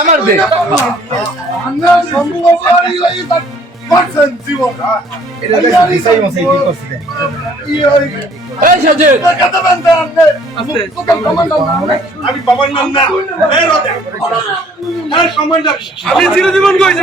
আমার দে আমরা সম্ভব আমি চিরজীবন কইছি।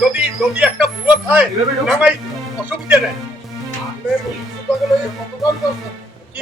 যদি যদি একটা ভুয়া খায় নামাই অসুবিধা নেই। কি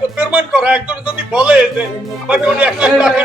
তো প্রমাণ করা একজন যদি বলে যে আমাকে উনি এক লাখ টাকা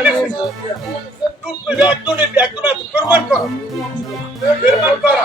একজনে প্রমাণ করা। করা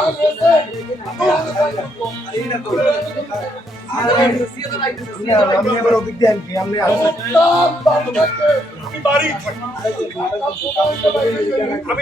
আমি বাড়ি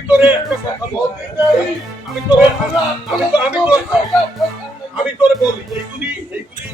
তোরে একটা কথা বলছি আমি তোরে আমি তো আমি তোর আমি তোরে বলি এইগুলি এইগুলি।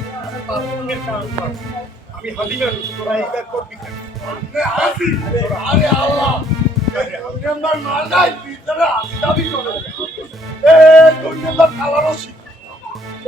আমি তোরা এইটা করবি? আরে আল্লাহ দাবি করে দুই নম্বর কালারসি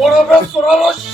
ওরবে সোরারসি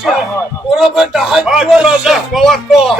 ওরবে ডাহাই আজ তোরা যা পাওয়ার কর।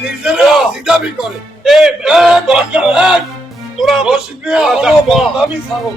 নিজেরা তোরা হলো কর। সারো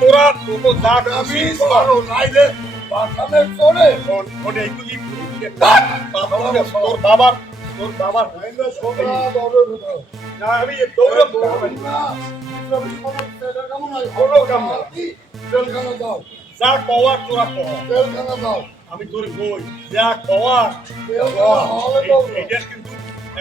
তোরা তোকে কর। সারো নাইলে এইগুলি বাবা, তোর বাবার তোর বাবার সোনা না আমি কোনো কাম না। জেলখানা দাও। যা কওয়ার তোরা কর। জেলখানা দাও। আমি তোর বই। যা কওয়ার জেলখানা হলে দাও এটা কিন্তু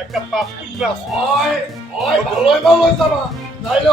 একটা পাপ পুণ্য হয় হয় ভালোই ভালোই যাবা নাইলে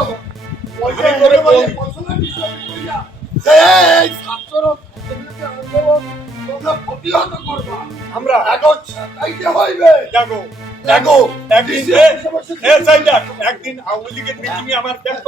পয়সা করে করে বলি। পয়সা না কিছু আমি করি না। এই ছাত্র ছাত্রীদের আন্দোলন তোমরা প্রতিহত করবা। আমরা? এখন চাইতে হইবে। জাগো দেখো। একদিন একদিন আওয়ামী লীগের মিটিং আমার ব্যস্ত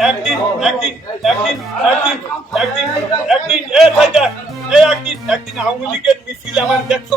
একদিন একদিন একদিন একদিন একদিন একদিন এ সাইডা এ একদিন একদিন আওয়ামী লীগের মিছিল আমার দেখছ।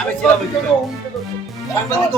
আমি ছিলাম সাংবাদিক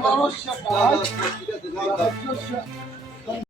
মানুষ।